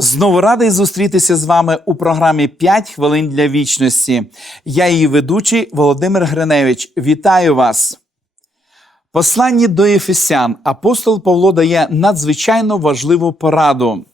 Знову радий зустрітися з вами у програмі «5 хвилин для вічності. Я її ведучий Володимир Гриневич. Вітаю вас. Посланні до Єфесян апостол Павло дає надзвичайно важливу пораду.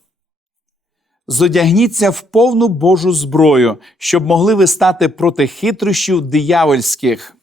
Зодягніться в повну Божу зброю, щоб могли ви стати проти хитрощів диявольських.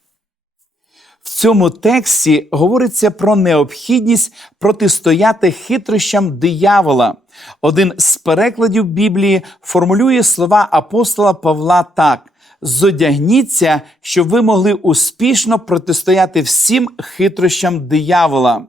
Цьому тексті говориться про необхідність протистояти хитрощам диявола. Один з перекладів Біблії формулює слова апостола Павла так: зодягніться, щоб ви могли успішно протистояти всім хитрощам диявола.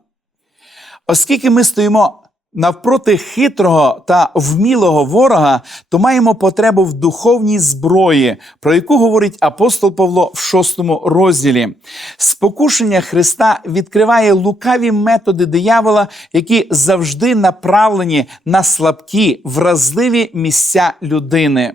Оскільки ми стоїмо навпроти хитрого та вмілого ворога, то маємо потребу в духовній зброї, про яку говорить апостол Павло в шостому розділі. Спокушення Христа відкриває лукаві методи диявола, які завжди направлені на слабкі, вразливі місця людини.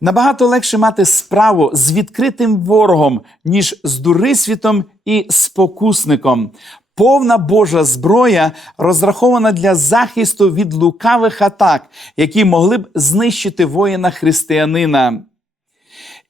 Набагато легше мати справу з відкритим ворогом, ніж з дурисвітом і спокусником. Повна Божа зброя розрахована для захисту від лукавих атак, які могли б знищити воїна християнина.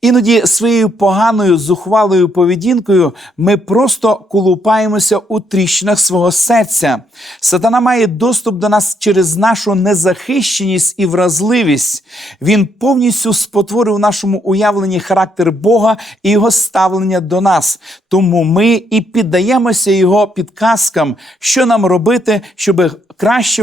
Іноді своєю поганою зухвалою поведінкою ми просто колупаємося у тріщинах свого серця. Сатана має доступ до нас через нашу незахищеність і вразливість. Він повністю спотворив в нашому уявленні характер Бога і його ставлення до нас. Тому ми і піддаємося його підказкам, що нам робити, щоб краще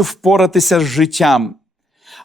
впоратися з життям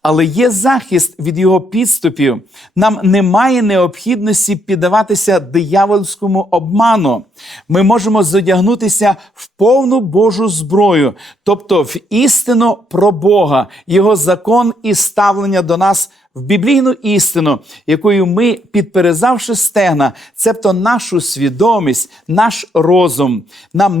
але є захист від його підступів. Нам немає необхідності піддаватися диявольському обману. Ми можемо зодягнутися в повну Божу зброю, тобто в істину про Бога, Його закон і ставлення до нас. В біблійну істину, якою ми, підперезавши стегна, цебто нашу свідомість, наш розум, нам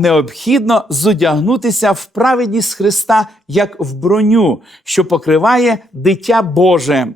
необхідно зодягнутися в праведність Христа як в броню, що покриває дитя Боже.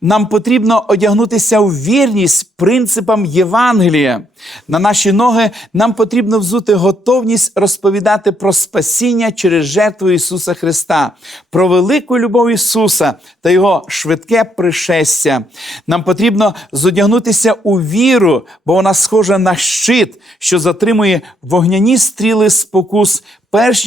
Нам потрібно одягнутися в вірність принципам Євангелія. На наші ноги нам потрібно взути готовність розповідати про спасіння через жертву Ісуса Христа, про велику любов Ісуса та Його швидке пришестя. Нам потрібно зодягнутися у віру, бо вона схожа на щит, що затримує вогняні стріли спокус, перш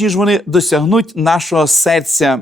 ніж вони досягнуть нашого серця.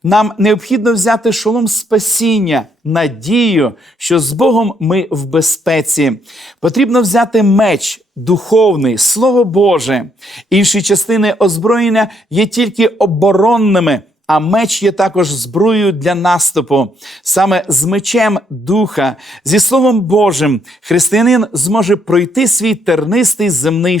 Нам необхідно взяти шолом спасіння, надію, що з Богом ми в безпеці. Потрібно взяти меч духовний, Слово Боже. Інші частини озброєння є тільки оборонними. А меч є також зброєю для наступу. Саме з мечем духа, зі Словом Божим, християнин зможе пройти свій тернистий земний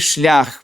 шлях.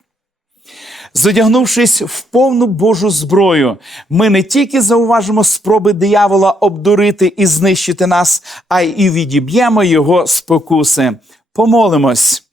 Зодягнувшись в повну Божу зброю, ми не тільки зауважимо спроби диявола обдурити і знищити нас, а й відіб'ємо його спокуси. Помолимось.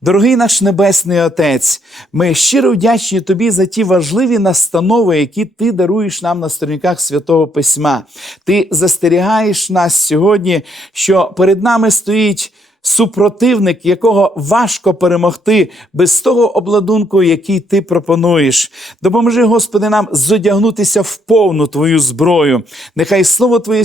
Дорогий наш Небесний Отець, ми щиро вдячні Тобі за ті важливі настанови, які Ти даруєш нам на сторінках Святого Письма. Ти застерігаєш нас сьогодні, що перед нами стоїть супротивник, якого важко перемогти без того обладунку, який ти пропонуєш. Допоможи, Господи, нам зодягнутися в повну Твою зброю. Нехай Слово Твоє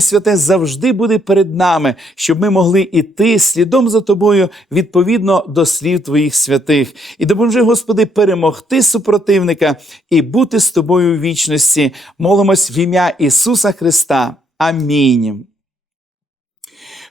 святе завжди буде перед нами, щоб ми могли іти слідом за Тобою відповідно до слів Твоїх святих. І допоможи, Господи, перемогти супротивника і бути з тобою в вічності. Молимось в ім'я Ісуса Христа. Амінь.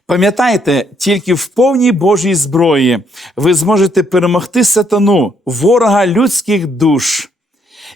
Пам'ятайте, тільки в повній Божій зброї ви зможете перемогти сатану, ворога людських душ.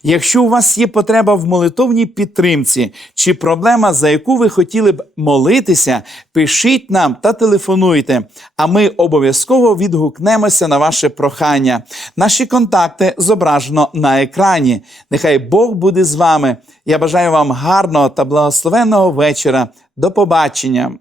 Якщо у вас є потреба в молитовній підтримці чи проблема, за яку ви хотіли б молитися, пишіть нам та телефонуйте, а ми обов'язково відгукнемося на ваше прохання. Наші контакти зображено на екрані. Нехай Бог буде з вами. Я бажаю вам гарного та благословенного вечора. До побачення!